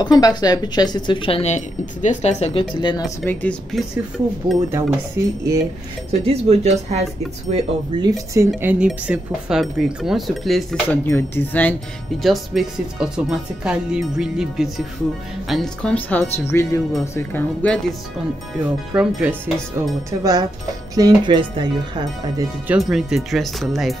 welcome back to the LarryB Threads youtube channel. In today's class I'm going to learn how to make this beautiful bow that we see here. So this bow just has its way of lifting any simple fabric. Once you place this on your design it just makes it automatically really beautiful and it comes out really well. So you can wear this on your prom dresses or whatever plain dress that you have and it just brings the dress to life.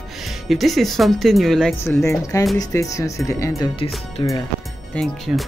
If this is something you would like to learn kindly stay tuned to the end of this tutorial thank you.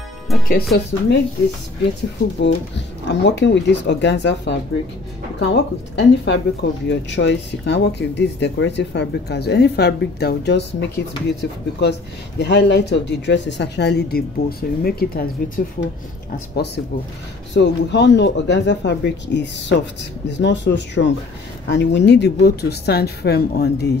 Okay so to make this beautiful bow i'm working with this organza fabric. You can work with any fabric of your choice. You can work with this decorative fabric as well. any fabric that will just make it beautiful because the highlight of the dress is actually the bow so you make it as beautiful as possible. So we all know organza fabric is soft. It's not so strong. And you will need the bow to stand firm on the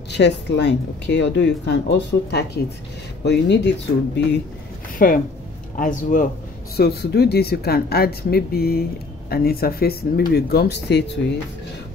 chest line okay? Although you can also tack it but you need it to be firm as well. So to do this you can add maybe an interface maybe a gum stay to it.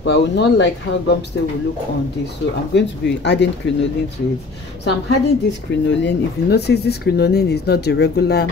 But i would not like how gum stay will look on this. So i'm going to be adding crinoline to it. So i'm adding this crinoline. If you notice this crinoline is not the regular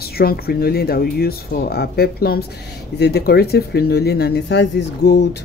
strong crinoline that we use for our peplums. It's a decorative crinoline and it has this gold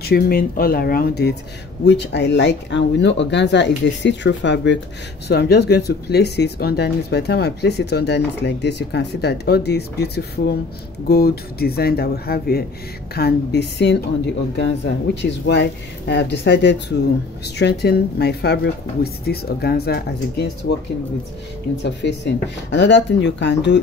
trimming all around it which i like and we know organza is a see-through fabric so i'm just going to place it underneath. By the time i place it underneath like this you can see that all this beautiful gold design that we have here can be seen on the organza which is why i have decided to strengthen my fabric with this organza as against working with interfacing. Another thing you can do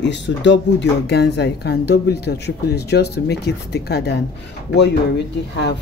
is to double the organza. You can double it or triple it just to make it thicker than what you already have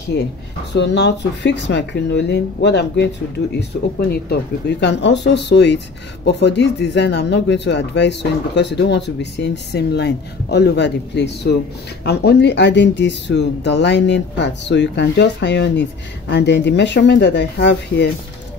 here. So now to fix my crinoline what i'm going to do is to open it up. You can also sew it but for this design i'm not going to advise sewing because you don't want to be seeing seam line all over the place. So i'm only adding this to the lining part. So you can just iron it. And then the measurement that i have here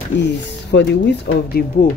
is for the width of the bow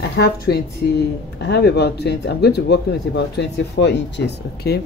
i have 20 i have about 20 i'm going to be working with about 24 inches okay?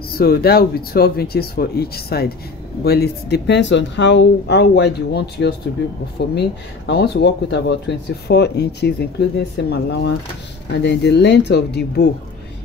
So that will be 12 inches for each side well it depends on how how wide you want yours to be. But for me i want to work with about 24 inches including seam allowance. And then the length of the bow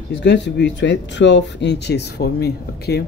is going to be 12 inches for me okay?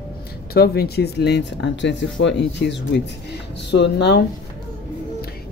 12 inches length and 24 inches width. So now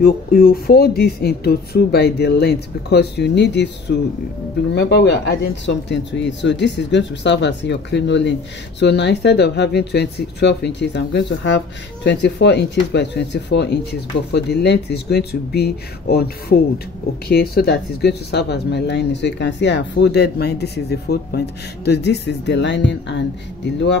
you you fold this into two by the length because you need it to remember we are adding something to it. So this is going to serve as your crinoline. So now instead of having 20 12 inches i'm going to have 24 inches by 24 inches. But for the length is going to be on fold okay? So that is going to serve as my lining. So you can see i folded mine. This is the fold point. So this is the lining and the lower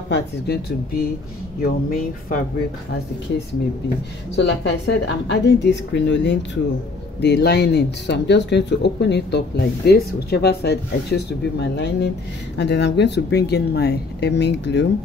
part is going to be your main fabric as the case may be. So like i said i'm adding this crinoline to the lining. So i'm just going to open it up like this whichever side i choose to be my lining. And then i'm going to bring in my hemming glue.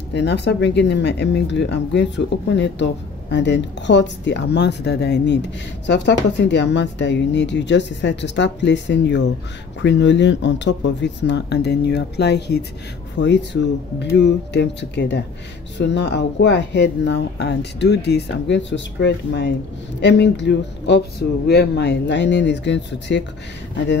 Then after bringing in my hemming glue i'm going to open it up and then cut the amount that I need. So after cutting the amount that you need, you just decide to start placing your crinoline on top of it now and then you apply heat for it to glue them together. So now I'll go ahead now and do this. I'm going to spread my hemming glue up to where my lining is going to take and then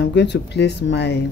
I'm going to place my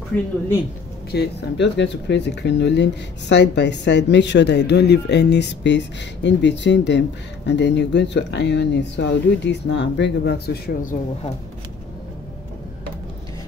crinoline okay so i'm just going to place the crinoline side by side make sure that you don't leave any space in between them and then you're going to iron it. So i'll do this now and bring it back to show us what we'll have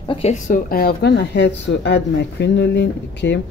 okay so i have gone ahead to add my crinoline okay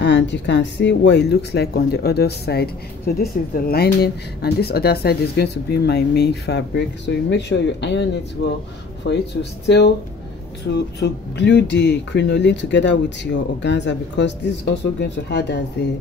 and you can see what it looks like on the other side. So this is the lining and this other side is going to be my main fabric. So you make sure you iron it well for it to still to to glue the crinoline together with your organza because this is also going to add as the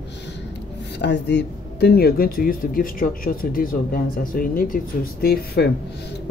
as the thing you're going to use to give structure to this organza. So you need it to stay firm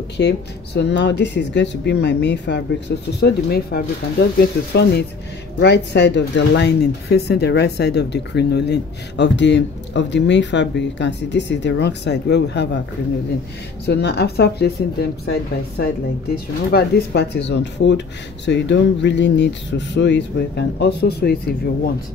okay? So now this is going to be my main fabric. So to sew the main fabric i'm just going to turn it right side of the lining facing the right side of the crinoline of the of the main fabric. You can see this is the wrong side where we have our crinoline. So now after placing them side by side like this remember this part is on fold so you don't really need to sew it but you can also sew it if you want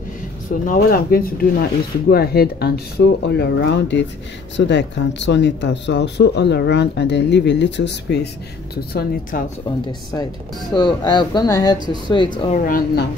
so now what i'm going to do now is to go ahead and sew all around it so that i can turn it out. So i'll sew all around and then leave a little space to turn it out on the side. So i have gone ahead to sew it all around now.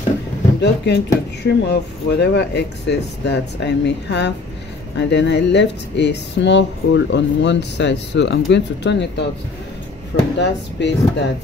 I'm just going to trim off whatever excess that i may have. And then i left a small hole on one side. So i'm going to turn it out from that space that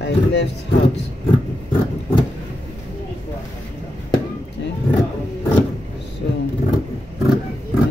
i left out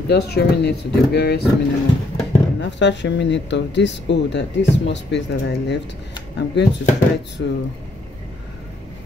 just trimming it to the barest minimum. And after trimming it off this hole that this small space that i left i'm going to try to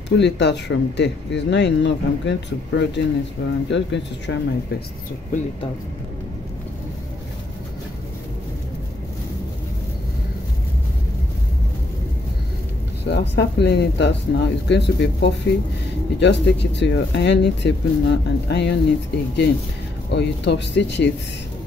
pull it out from there. It's not enough i'm going to broaden it but i'm just going to try my best to pull it out. So after pulling it out now it's going to be puffy. You just take it to your ironing table now and iron it again or you top stitch it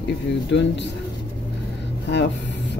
if you don't have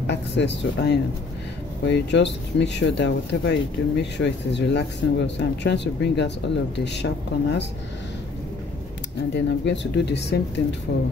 access to iron. But you just make sure that whatever you do make sure it is relaxing well. So i'm trying to bring out all of the sharp corners. And then i'm going to do the same thing for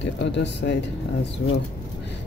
the other side as well.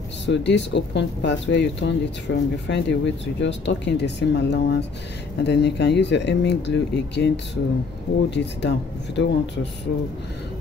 So this open part where you turned it from you find a way to just tuck in the seam allowance. And then you can use your hemming glue again to hold it down if you don't want to sew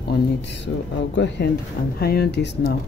on it. So i'll go ahead and iron this now.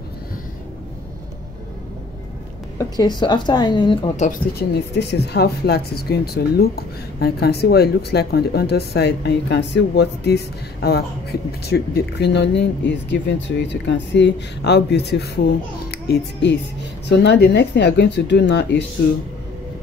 Okay so after ironing or top stitching it this is how flat it's going to look. And you can see what it looks like on the underside. And you can see what this our crinoline is giving to it. You can see how beautiful it is. So now the next thing i'm going to do now is to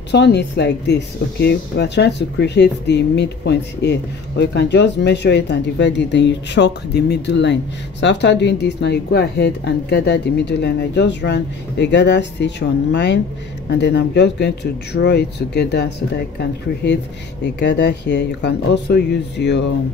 turn it like this okay? We are trying to create the midpoint here or you can just measure it and divide it then you chalk the middle line. So after doing this now you go ahead and gather the middle line. I just ran a gather stitch on mine and then i'm just going to draw it together so that i can create a gather here. You can also use your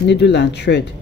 needle and thread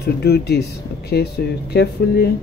to do this okay? So you carefully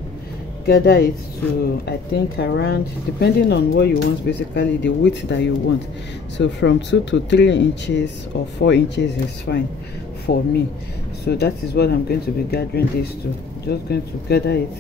gather it to i think around depending on what you want basically the width that you want. So from two to three inches or four inches is fine for me. So that is what i'm going to be gathering this to. Just going to gather it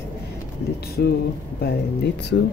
little by little.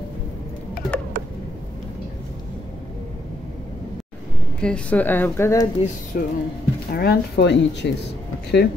Okay so i have gathered this to around four inches okay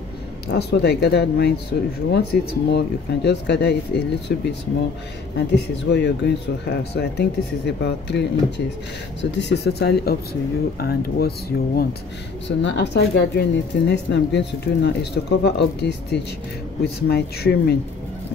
that's what i gathered mine so if you want it more you can just gather it a little bit more. And this is what you're going to have. So i think this is about three inches. So this is totally up to you and what you want. So now after gathering it the next thing i'm going to do now is to cover up this stitch with my trimming.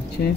Okay?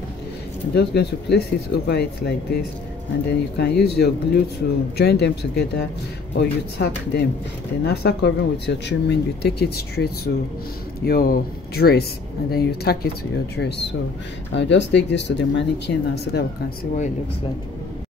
I'm just going to place it over it like this and then you can use your glue to join them together or you tack them. Then after covering with your trimming you take it straight to your dress and then you tack it to your dress. So i'll just take this to the mannequin now so that we can see what it looks like.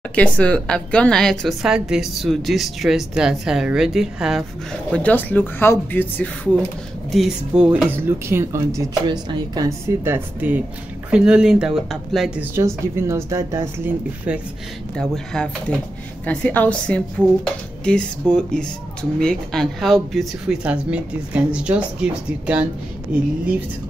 Okay so i've gone ahead to tack this to this dress that i already have. But just look how beautiful this bow is looking on the dress. And you can see that the crinoline that we applied is just giving us that dazzling effect that we have there. You can see how simple this bow is to make and how beautiful it has made this gun it just gives the gun a lift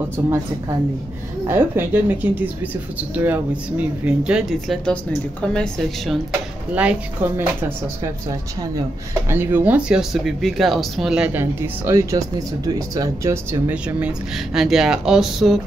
automatically. I hope you enjoyed making this beautiful tutorial with me. If you enjoyed it let us know in the comment section. Like comment and subscribe to our channel. And if you want yours to be bigger or smaller than this all you just need to do is to adjust your measurements. And there are also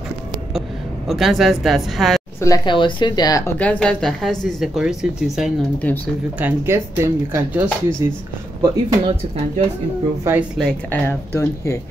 organzas that has so like i was saying there are organzas that has this decorative design on them. So if you can get them you can just use it. But if not you can just improvise like i have done here.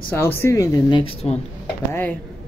So i'll see you in the next one. Bye